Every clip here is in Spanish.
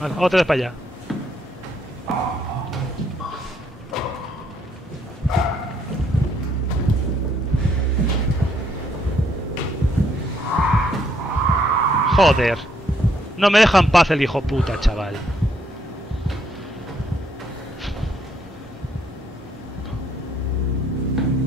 Vale, otra vez para allá. Joder. No me deja en paz el hijo puta, chaval.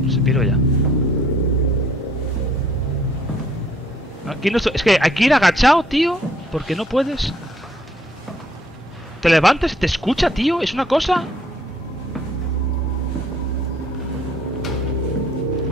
Se piró ya. Aquí no, es que hay que ir agachado, tío. Porque no puedes. Te levantas y te escucha, tío. Es una cosa.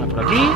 Por aquí.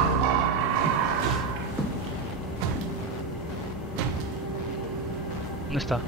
¿Dónde está?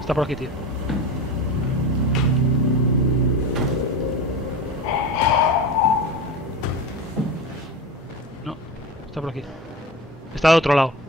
Está por aquí, tío. No, está por aquí. Está de otro lado.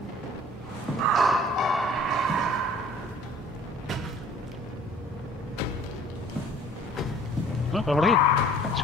No, por aquí.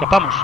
Escapamos.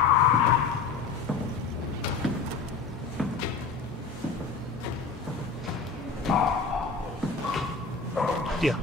Hostia.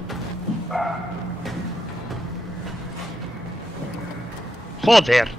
Joder.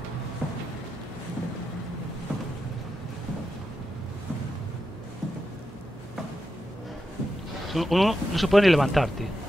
Uno no se puede ni levantar, tío.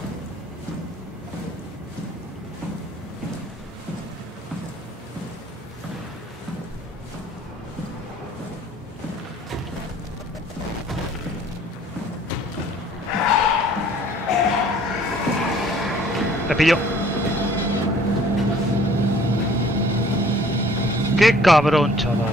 Cabrón, chaval.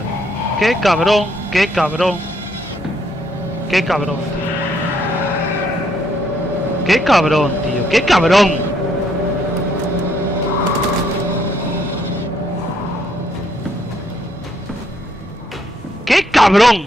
Qué cabrón, qué cabrón. Qué cabrón, tío. Qué cabrón, tío. Qué cabrón. ¡Qué cabrón!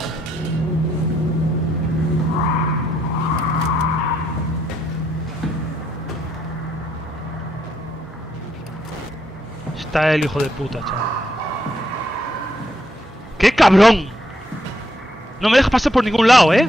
Está el hijo de puta, chaval. ¡Qué cabrón! No me deja pasar por ningún lado, ¿eh?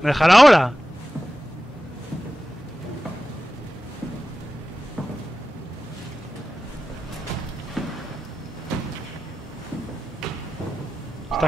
¿Me dejará ahora?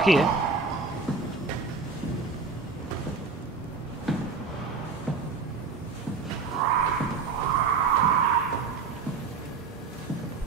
Aquí, ¿eh?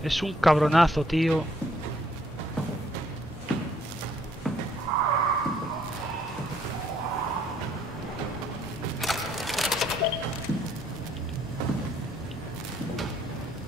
Es un cabronazo, tío.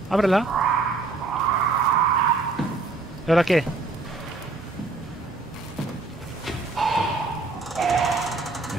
Ábrela. ¿Y ahora qué?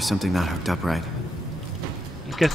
There's something not hooked up right. ¿Y qué?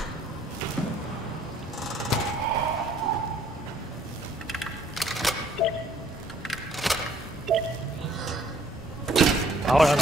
Ahora, ahora.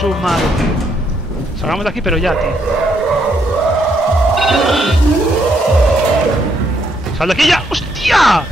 Su madre. Salgamos de aquí, pero ya, tío. ¡Sal de aquí ya! ¡Hostia!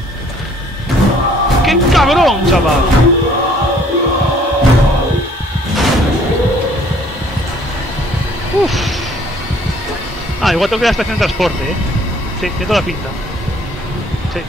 ¡Qué cabrón, chaval! Uf. Ah, igual tengo que ir a la estación de transporte, ¿eh? Sí, tiene toda la pinta. Sí.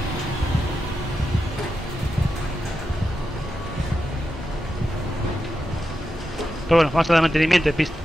Pero bueno, vamos a dar mantenimiento de pista.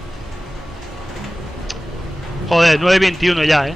Joder, 9.21 ya, ¿eh?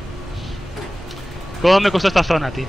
¿Cómo me costó esta zona, tío?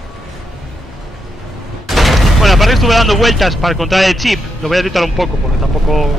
Bueno, aparte estuve dando vueltas para encontrar el chip. Lo voy a editar un poco, porque tampoco...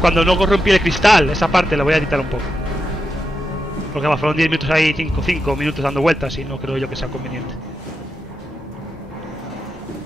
Cuando no rompí el cristal, esa parte la voy a editar un poco. Porque más fueron 10 minutos ahí, 5, 5 minutos dando vueltas y no creo yo que sea conveniente.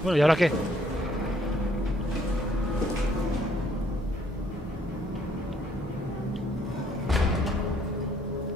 Bueno, ¿y ahora qué?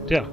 Tía.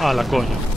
Ah, la coño.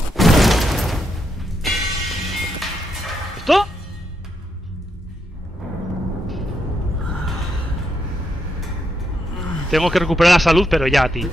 Tengo que recuperar la salud, pero ya, tío.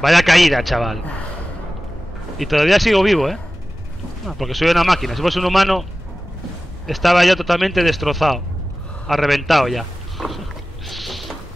Vaya caída, chaval. Y todavía sigo vivo, ¿eh? Ah, porque soy una máquina. Si fuese un humano, estaba ya totalmente destrozado. Ha reventado ya.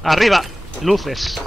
Arriba, luces.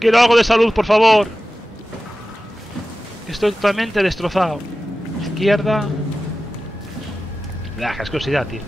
Quiero algo de salud, por favor. Estoy totalmente destrozado. Izquierda. La ascosidad, tío.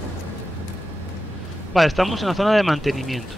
Vale, estamos en la zona de mantenimiento.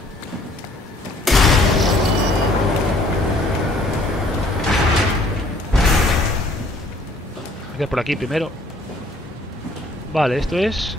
Voy por aquí primero. Vale, esto es...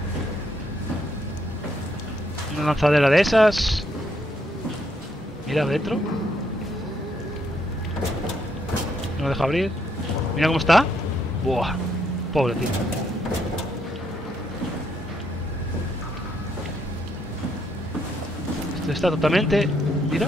Una lanzadera de esas. Mira adentro. No me deja abrir. Mira cómo está. Buah. Pobre tío. Está totalmente... Mira.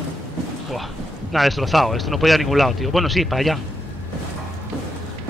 Buah. Nada, destrozado. Esto no puede ir a ningún lado, tío. Bueno, sí, para allá.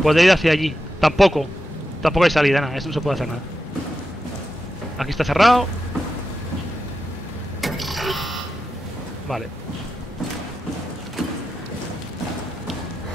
Puede ir hacia allí. Tampoco. Tampoco hay salida, nada. Esto no se puede hacer nada. Aquí está cerrado. Vale.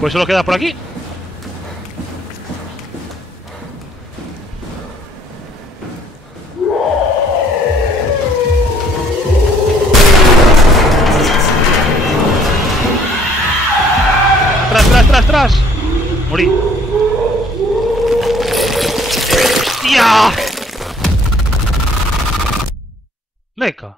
Pues solo queda por aquí.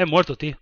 He muerto, tío.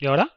¿Y ahora?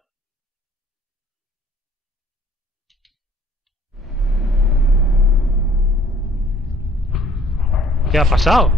¿Qué ha pasado?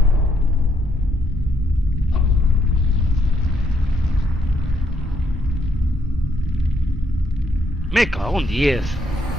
Me cago en 10.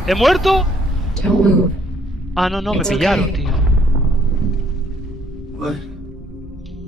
¿He muerto? Ah, no, no, me pillaron, tío.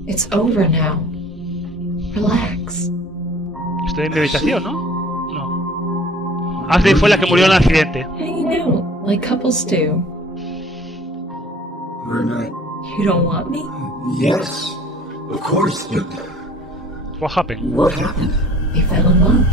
It's over now. Relax. Estoy en mi habitación, ¿no? No. Ashley fue la que murió en el accidente. Hanging out like couples do. We're not. You don't want me? Yes, of course. But What happened? what happened? We fell in love.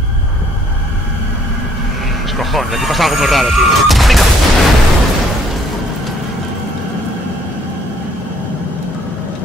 Los cojones, aquí pasa algo muy raro, tío. Venga.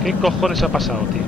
¿Qué cojones ha pasado, tío?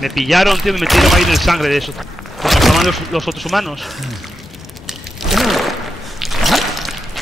Me pillaron, tío, me metieron ahí en el sangre de eso. Estaban los, otros humanos.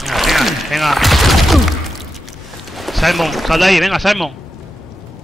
Venga, venga, venga. Simon, sal de ahí, venga, Simon.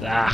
Ah.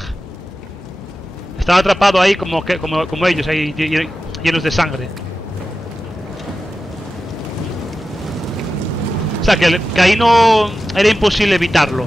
Estaba atrapado ahí como, que, como, como ellos, ahí lle- lle- llenos de sangre. O sea, que, que ahí no era imposible evitarlo.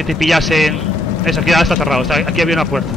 Que te pillasen... Eso, aquí está cerrado. aquí había una puerta.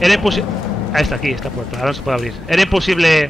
Era imposible... Ahí está, aquí, esta puerta. Ahora no se puede abrir. Era imposible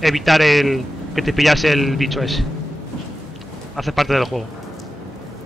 evitar el... Que te pillase el bicho ese. Hace parte del juego.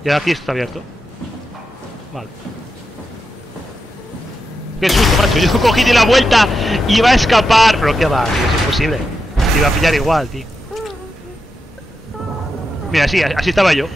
Y ahora aquí está abierto. Vale. Qué susto, macho. Yo cogí de la vuelta y iba a escapar. Pero qué va, tío, es imposible. Te iba a pillar igual, tío. Mira, así, así estaba yo.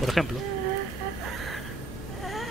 Por ejemplo.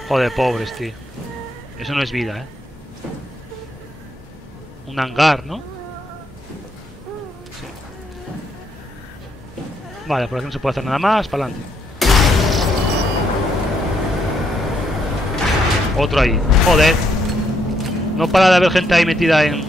Joder, pobres, tío. Eso no es vida, ¿eh? Un hangar, ¿no? Sí. Vale, por aquí no se puede hacer nada más. Para adelante. Otro ahí. Joder. No para de haber gente ahí metida en...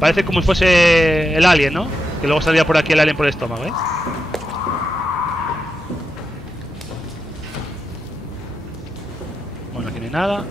Parece como si fuese el alien, ¿no? Que luego salía por aquí el alien por el estómago, ¿eh? Bueno, aquí no hay nada.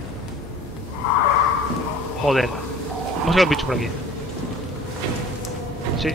Joder. Vamos a ver un bicho por aquí. Sí.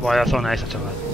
Vaya zona esa, chaval.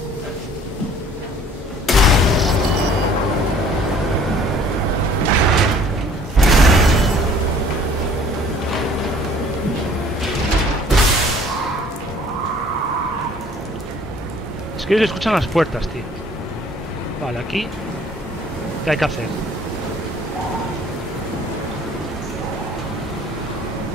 Que ellos escuchan las puertas, tío. Vale, aquí. ¿Qué hay que hacer?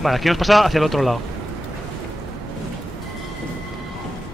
Vale, aquí hemos pasado hacia el otro lado.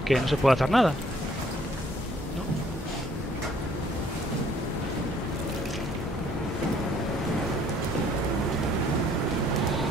Que no se puede hacer nada.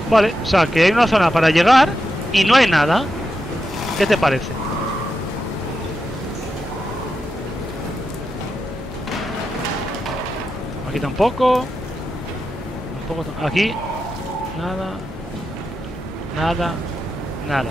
Vale, o sea, que hay una zona para llegar y no hay nada. ¿Qué te parece? Aquí tampoco. Tampoco. tam- Aquí. Nada. Nada. Nada.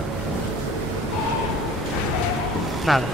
Nada.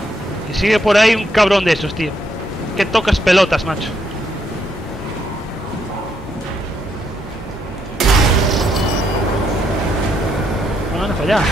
Y sigue por ahí un cabrón de esos, tío. Que tocas pelotas, macho. Van a fallar.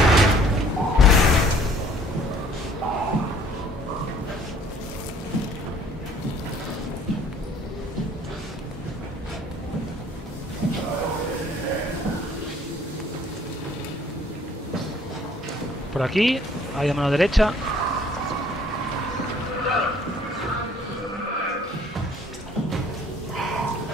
Por aquí, ahí a mano derecha.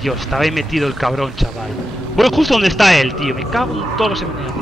Dios, estaba ahí metido el cabrón, chaval. Bueno, justo donde está él, tío. Me cago en todo ese meneo,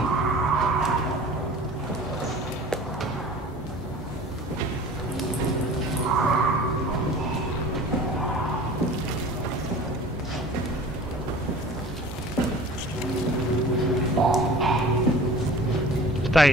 Está.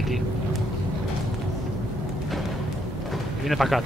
Viene para acá.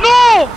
¡No!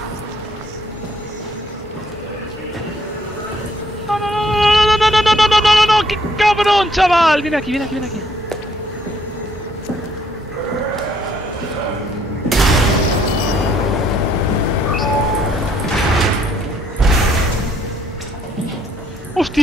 No, no, no, no, no, no, no, no, no.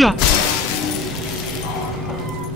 No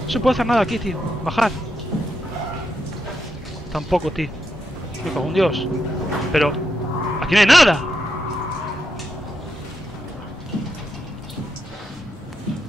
se puede hacer nada aquí, tío. Bajar. Tampoco, tío. Me cago en Dios. Pero... Aquí no hay nada.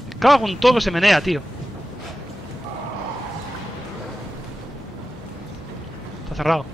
Me cago en todo que se menea, tío. Está cerrado.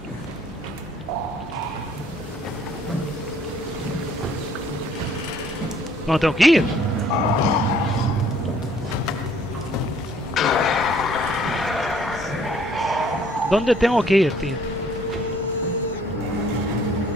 ¿Dónde tengo que ir? ¿Dónde tengo que ir, tío?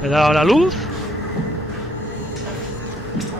Le he dado la luz.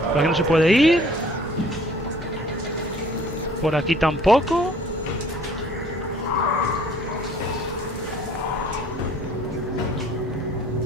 Por aquí no se puede ir. Por aquí tampoco.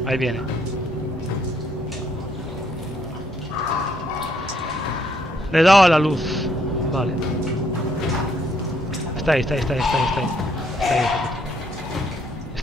Ahí viene. Le he dado la luz. Vale. Está ahí, está ahí, está ahí, está ahí. Está ahí,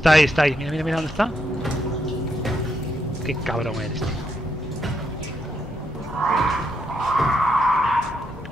está ahí, está ahí. Mira, mira, mira dónde está. Qué cabrón eres, tío.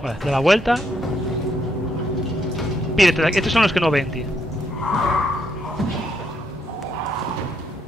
Vale, da la vuelta. Pírate, aquí. estos son los que no ven, tío.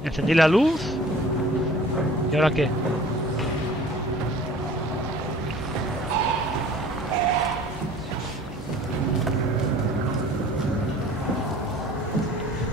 Encendí la luz. ¿Y ahora qué?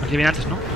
Aquí viene antes. No.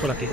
Por aquí.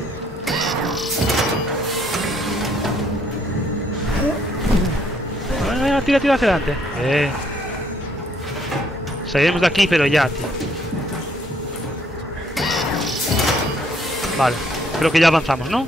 Venga, venga, tira, tira hacia adelante. Eh. Salimos de aquí, pero ya, tío. Vale. Creo que ya avanzamos. No,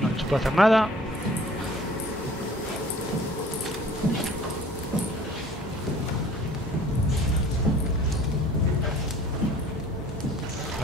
no se puede hacer nada.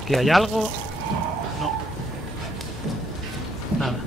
Aquí hay algo. No. Nada.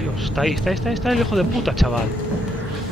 Dios, está ahí, está ahí, está ahí, está ahí el hijo de puta, chaval.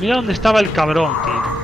Mira dónde estaba el cabrón, tío.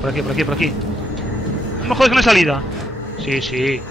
Por aquí, por aquí, por aquí. No jodes con la salida. Sí, sí.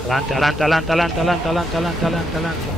Adelante, adelante, adelante, adelante, adelante, adelante, adelante, adelante, adelante.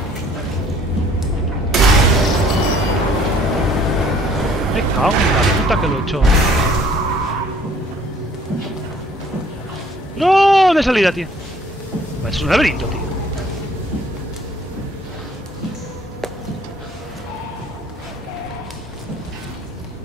Me cago en la puta que lo he hecho. ¡No! De salida, tío. Es un laberinto, tío.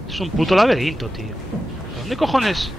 Es un puto laberinto, tío. ¿Dónde cojones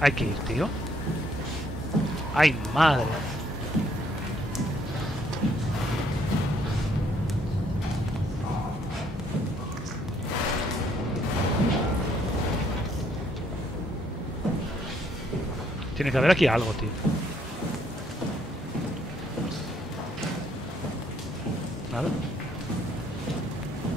hay que ir, tío? ¡Ay, madre! Tiene que haber aquí algo, tío.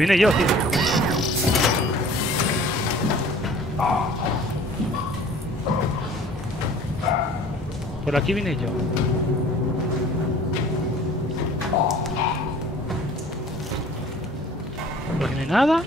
Aquí vine yo, tío. Por aquí vine yo. No hay nada.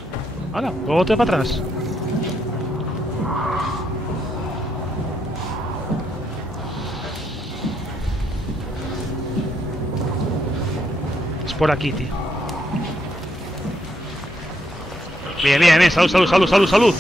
Ahora, te para atrás. Es por aquí, tío. Bien, bien, bien. Salud, salud, salud, salud, salud.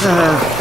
¿Será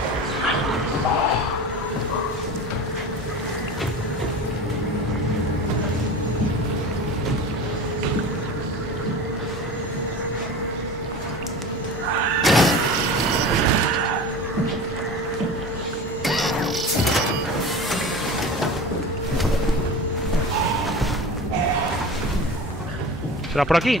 por aquí?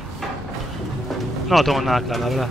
No tengo nada claro, la verdad.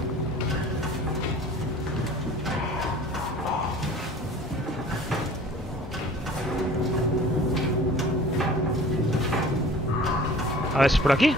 A ver si es por aquí.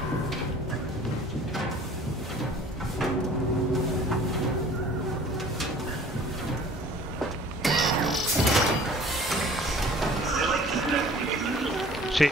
Sí.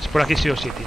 Es por aquí sí o sí, tío.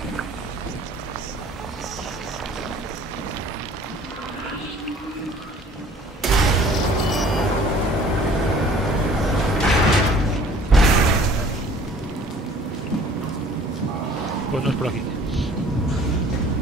Pues no es por aquí.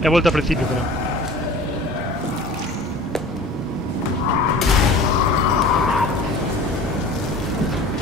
He vuelto al principio, pero...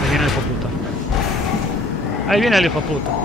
Ahí viene el hijo puta. Ahí viene el hijo puta.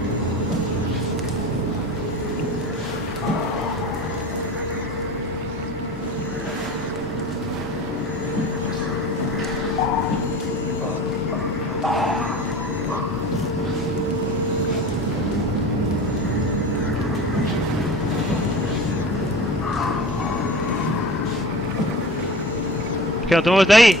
Que te mueves de ahí.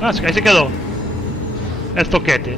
Ah, ahí se quedó. El toquete.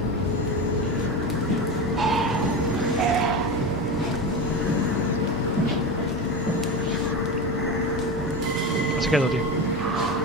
Se quedó, tío.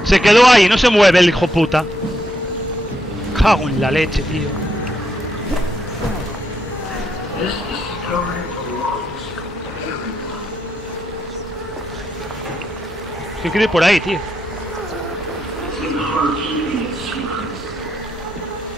Se quedó ahí, no se mueve el hijo puta. Cago en la leche, tío. Yo quiero ir por ahí, tío.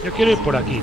Yo quiero ir por aquí.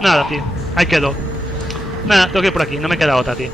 Nada, tío. Ahí quedó. Nada, tengo que ir por aquí. No me queda otra, tío.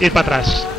Ir para atrás.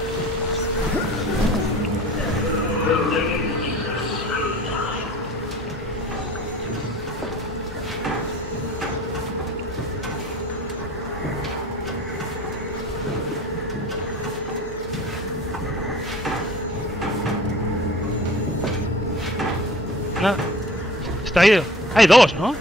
Está ahí. Hay dos, ¿no?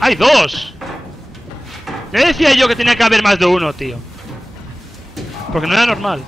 ¡Hay dos! Le decía yo que tenía que haber más de uno, tío. Porque no era normal.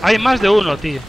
Hay más de uno, tío.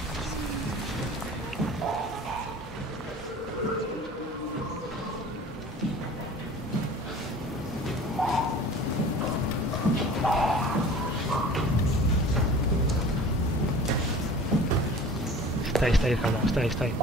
Está ahí, está ahí.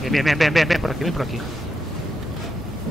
Bien, bien, bien, bien, bien, ven por aquí, ven por aquí.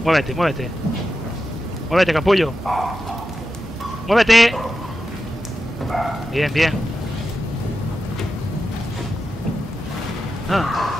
Muévete, muévete. Muévete, capullo. Muévete. Bien, bien. Ah.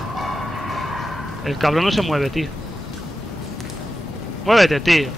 El cabrón no se mueve, tío. Muévete, tío.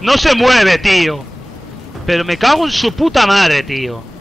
No se mueve, tío. Pero me cago en su puta madre, tío.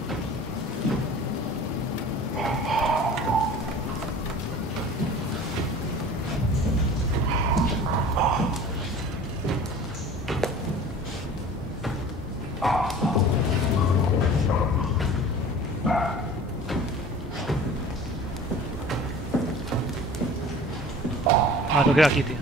Queda aquí, tío.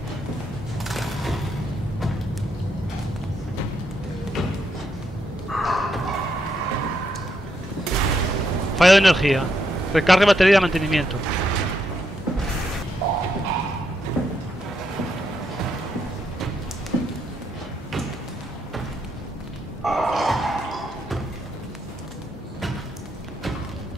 Fallo de energía. Recarga batería de mantenimiento.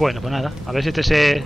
Bueno, pues nada. A ver si este se,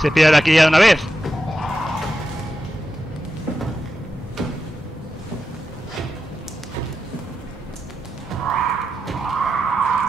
se pilla de aquí ya de una vez.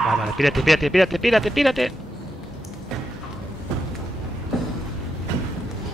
Vale, vale, pírate, pírate, pírate, pírate, pírate.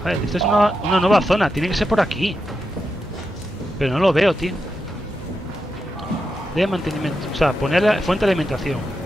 Ver, esto es una, una nueva zona, tiene que ser por aquí. Pero no lo veo, tío. De mantenimiento, o sea, poner la fuente de alimentación.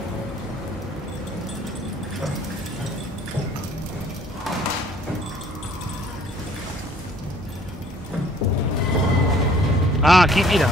Aquí, mira.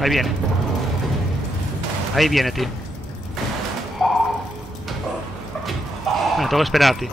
Ahí viene. Ahí viene, tío. Me tengo que esperar, tío.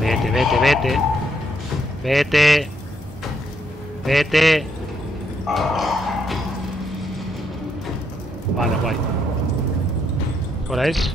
Vete, vete, vete. Vete. Vete. Vale, guay. ¿Qué es? Es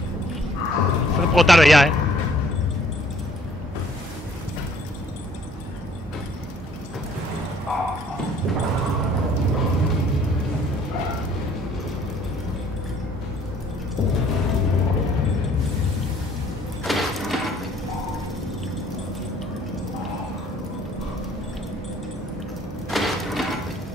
un poco tarde ya, ¿eh?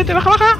Vete, baja, baja.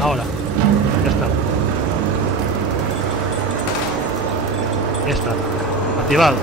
Ahora. Ya está. Ya está. Activado.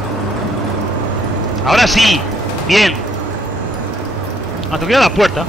Ahora sí. Bien. Ah, te la puerta.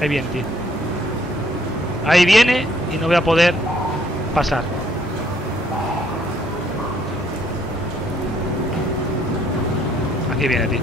Ahí viene, tío. Ahí viene y no voy a poder pasar. Aquí viene, tío.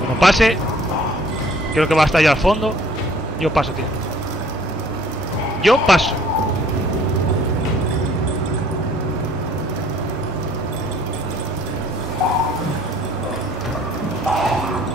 Como pase, creo que va a estar ya al fondo. Yo paso, tío. Yo paso.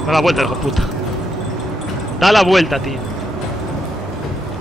Me da vuelta, hijo puta. Da la vuelta, tío.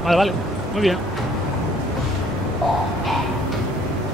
Vale, vale. Muy bien.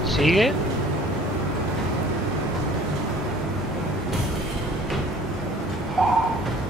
Sigue.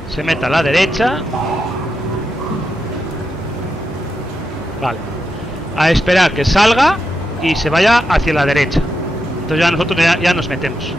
Se mete a la derecha. Vale. A esperar que salga y se vaya hacia la derecha. Entonces ya nosotros ya, ya nos metemos.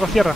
Cierra, cierra.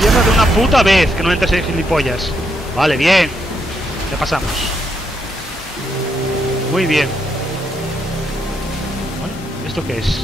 Cierra de una puta vez, que no entres en gilipollas. Vale, bien. Ya pasamos. Muy bien. Vale, ¿Esto qué es?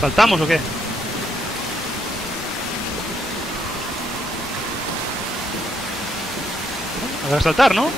¿Saltamos o qué? Habrá saltar, ¿no?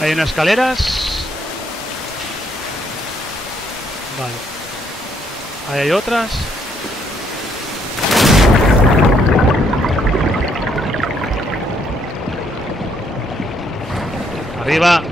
Hay unas escaleras. Vale. Ahí hay otras. Arriba.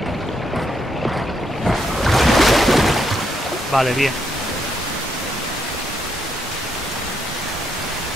Vale, bien.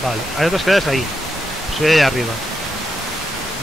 Vale, hay otras escaleras ahí. Soy allá arriba.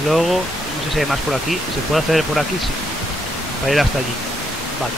Luego, no sé si hay más por aquí. ¿Se puede hacer por aquí? Sí. Para ir hasta allí. Vale.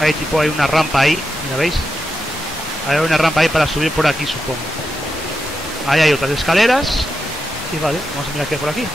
Hay tipo, hay una rampa ahí. Mira, ¿veis? Hay una rampa ahí para subir por aquí, supongo. Ahí hay otras escaleras. Y vale, vamos a mirar qué hay por aquí.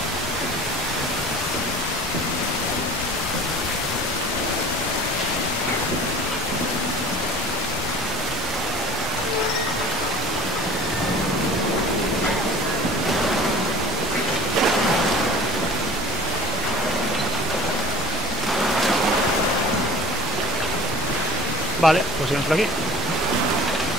Seguimos por aquí.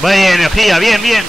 Vaya energía, bien, bien.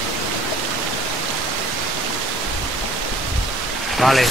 Vale.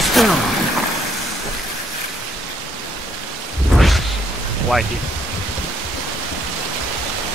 Guay, tío.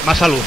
Más salud.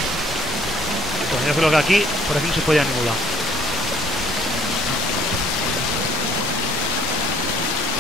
Pues yo creo que aquí, por aquí no se puede ir a ningún lado.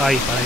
Ahí, para ahí.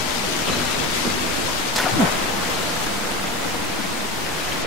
No, me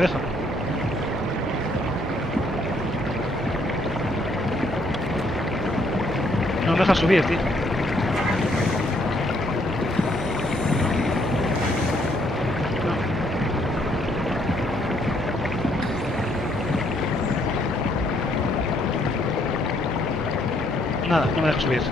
deja. No me deja subir, tío. Nada, no me deja subir.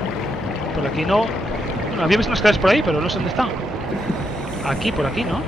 Por aquí no. Bueno, había visto unas escaleras por ahí, pero no sé dónde están. Aquí, por aquí, ¿no?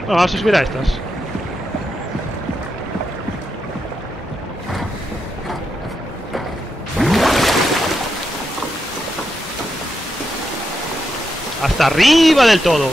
Bueno, vamos a subir a estas. Hasta arriba del todo.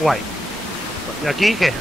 Guay. ¿Y aquí qué?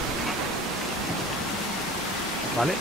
Vale.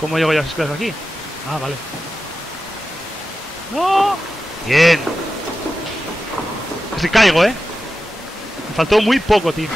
¿Cómo llego yo a las escaleras aquí? Ah, vale. ¡No! Bien. Casi caigo, ¿eh? Me faltó muy poco, tío.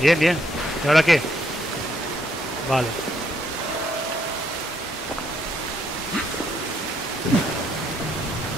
Bien, bien. ¿Y ahora qué? Vale.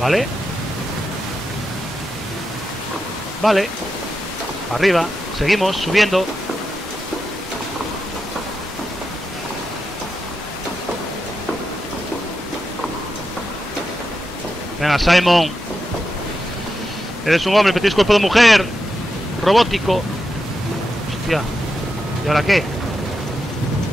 Vale. Vale. Arriba. Seguimos subiendo. Venga, Simon. Eres un hombre, petís cuerpo de mujer. Robótico. Hostia. ¿Y ahora qué?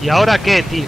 ¿Y ahora qué, tío?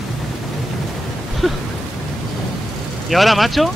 ¿Y ahora, macho?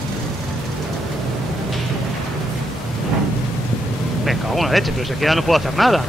Me cago en la leche, pero si aquí ya no puedo hacer nada.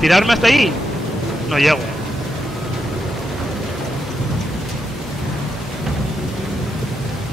¿Tirarme hasta ahí? No llego.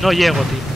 No llego, tío.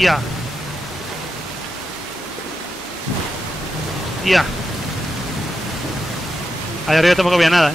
Hostia. Hostia. Ahí arriba tampoco había nada, ¿eh?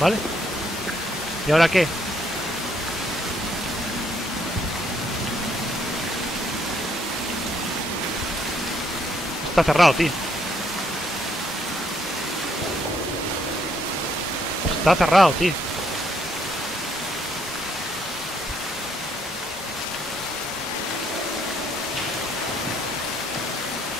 ¿Vale? ¿Y ahora qué? Está cerrado, tío. Está cerrado, tío.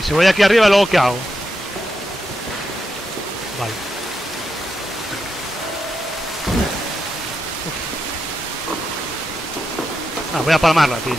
¿Y si voy aquí arriba, ¿luego qué hago? Vale. Ah, voy a palmarla, tío.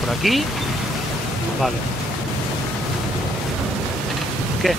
Por aquí. Vale. ¿Qué? Aquí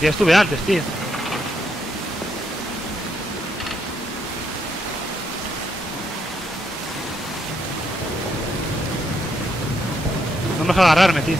ya estuve antes, tío. No me deja agarrarme, tío.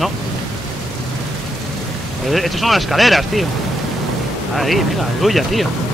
No Estos son las escaleras, tío. Ahí, mira, aleluya, tío.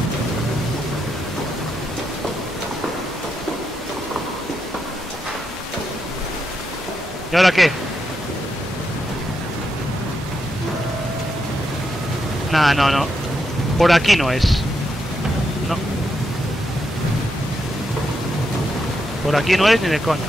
¿Y ahora qué? Nah, no, no. Por aquí no es. No. Por aquí no es ni de coña.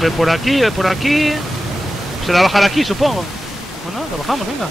Ve por aquí, por aquí. Se la bajar aquí, supongo. Bueno, la bajamos, venga.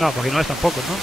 No, porque no es tampoco, ¿no?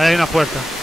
Ahí hay una puerta.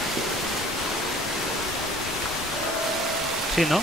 Sí, ¿no?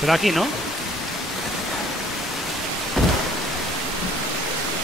Pero aquí, ¿no?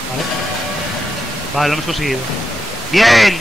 Vale. Vale, lo hemos conseguido. ¡Bien!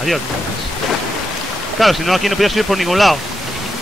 Adiós. Claro, si no aquí no podía subir por ningún lado.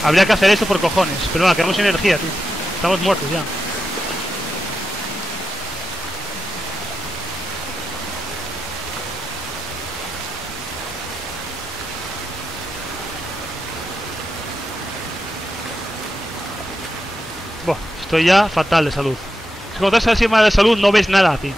Habría que hacer eso por cojones. Pero nada, quedamos energía, tío. Estamos muertos ya. Buah, estoy ya fatal de salud. Si cuando estás encima de salud no ves nada, tío.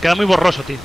Queda muy borroso, tío.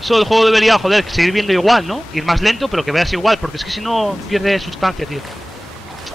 Eso el juego debería, joder, seguir viendo igual, ¿no? Ir más lento, pero que veas igual, porque es que si no pierde sustancia, tío.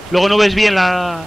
Luego no ves bien la...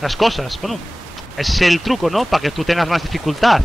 las cosas. Bueno, es el truco, ¿no? Para que tú tengas más dificultad.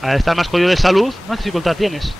Al estar más jodido de salud, más dificultad tienes.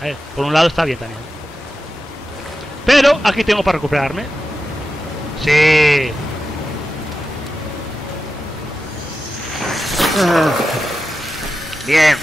A ver, por un lado está bien también. Pero aquí tengo para recuperarme. Sí. Bien.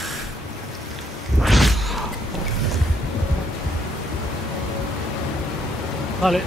Vale.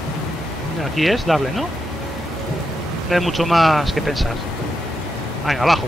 Aquí es darle, ¿no? No hay mucho más que pensar. Venga, abajo.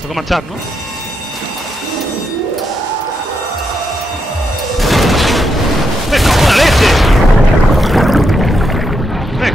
Tengo que marchar, ¿no?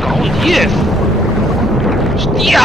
Cago en 10! ¡Hostia!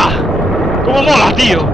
¡Cómo mola, tío!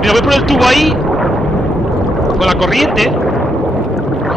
Mira, voy por el tubo ahí. Con la corriente.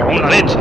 En la leche.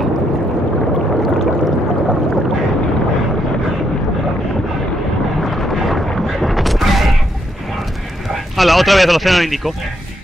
Hala, otra vez al océano Índico.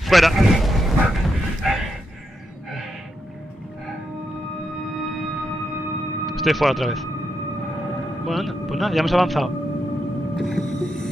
Fuera. Estoy fuera otra vez. Bueno, pues nada, ya hemos avanzado.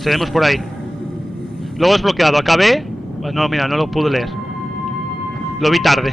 Seremos por ahí. Luego desbloqueado. Acabé. Bueno, no, mira, no lo pude leer. Lo vi tarde.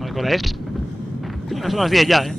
A ver cuál es. Ah, Son las 10 ya, eh.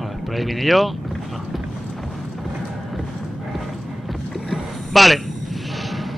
A ver, por ahí vine yo. No. Vale.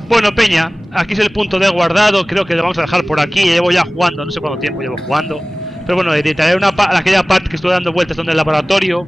Bueno, Peña, aquí es el punto de guardado. Creo que lo vamos a dejar por aquí. Llevo ya jugando, no sé cuánto tiempo llevo jugando. Pero bueno, editaré una pa- aquella parte que estuve dando vueltas donde el laboratorio.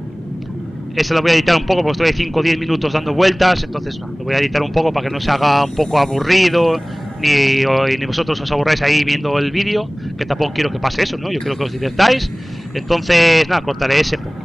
Esa la voy a editar un poco porque estoy 5 o 10 minutos dando vueltas. Entonces, no, lo voy a editar un poco para que no se haga un poco aburrido. Ni, ni vosotros os aburráis ahí viendo el vídeo. Que tampoco quiero que pase eso, ¿no? Yo quiero que os divertáis. Entonces, nada, cortaré ese poco.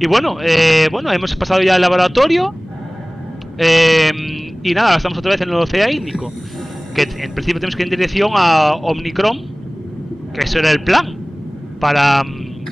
Y bueno, eh, bueno, hemos pasado ya el laboratorio. Eh, y nada, estamos otra vez en el Océano Índico. Que en principio tenemos que ir en dirección a Omnicron. Que ese era el plan. Para, mm,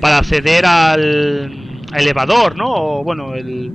para acceder al elevador, ¿no? O bueno, el.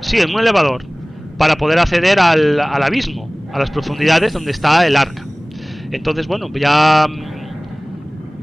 Sí, en un elevador. Para poder acceder al, al abismo. A las profundidades donde está el arca. Entonces, bueno, ya. mm,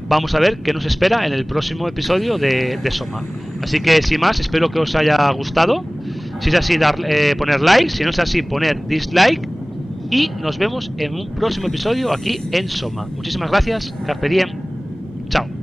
Vamos a ver qué nos espera en el próximo episodio de, de Soma. Así que sin más, espero que os haya gustado. Si es así, dar, eh, poner like. Si no es así, poner dislike. Y nos vemos en un próximo episodio aquí en Soma. Muchísimas gracias. Carpe diem. Chao.